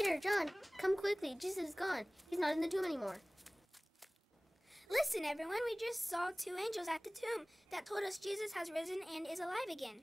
Peter, John, come quickly. Jesus is gone. He's not in the tomb anymore. Listen, everyone, we just saw two angels at the tomb that told us Jesus has risen and is alive again.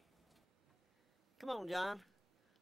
Come on, John.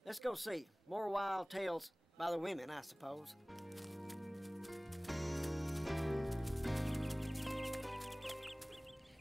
Let's go see. More wild tales by the women, I suppose.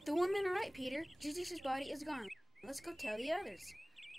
The women are right, Peter. Jesus' body is gone. Let's go tell the others.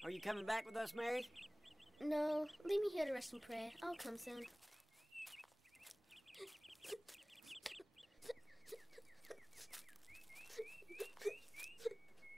Are you coming back with us, Mary? No, leave me here to rest and pray. I'll come soon.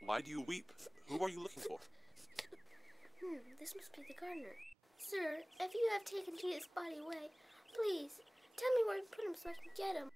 Why do you weep? Who are you looking for? Hmm, this must be the gardener. Sir, if you have taken Jesus' body away, please tell me where you put him so I can get him.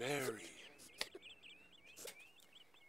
Mary.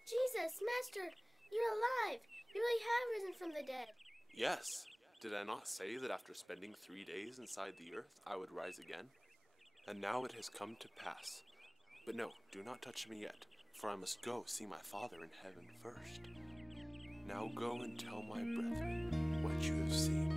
Jesus, Master, you're alive. You really have risen from the dead. Yes. Did I not say that after spending three days inside the earth, I would rise again? And now it has come to pass. But no, do not touch me yet, for I must go see my Father in heaven first. Now go and tell my brethren what you have seen.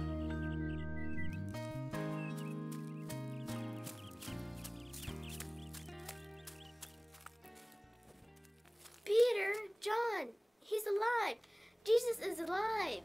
Peter, John, he's alive. Jesus is alive.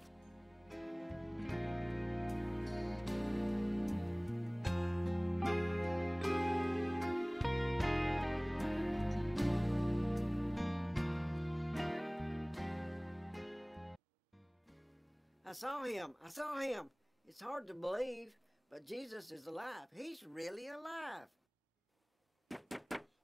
I saw him. I saw him. It's hard to believe, but Jesus is alive. He's really alive.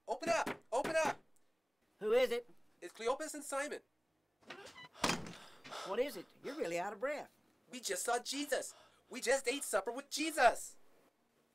Open up! Open up! Who is it? It's Cleopas and Simon. What is it? You're really out of breath. We just saw Jesus. We just ate supper with Jesus.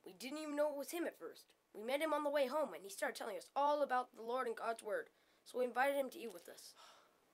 We didn't even know it was him at first. We met him on the way home, and he started telling us all about the Lord and God's Word. So we invited him to eat with us.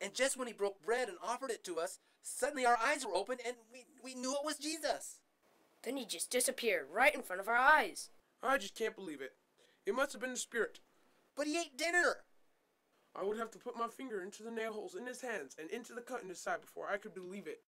And just when he broke bread and offered it to us, suddenly our eyes were open and we, we knew it was Jesus. Then he just disappeared right in front of our eyes. I just can't believe it. It must have been the spirit. But he ate dinner. I would have to put my finger into the nail holes in his hands and into the cut in his side before I could believe it.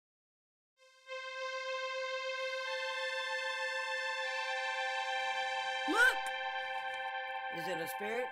Look! Is it a spirit?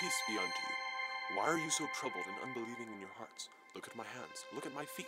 Peace be unto you. Why are you so troubled and unbelieving in your hearts? Look at my hands. Look at my feet.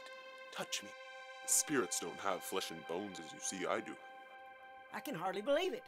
Touch me. Spirits don't have flesh and bones as you see I do. I can hardly believe it.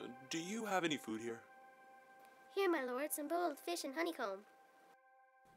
Uh, do you have any food here? Here, my lord, some boiled fish and honeycomb.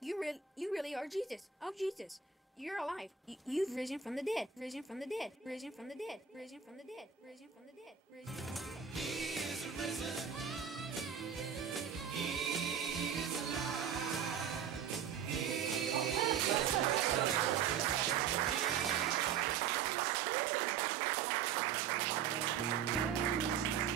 You really, you really are Jesus. Oh, Jesus. You're alive. You, you've risen from the dead. Risen from the dead. Risen from the dead. Risen from the dead. Risen from the dead. Risen from the dead. He is risen.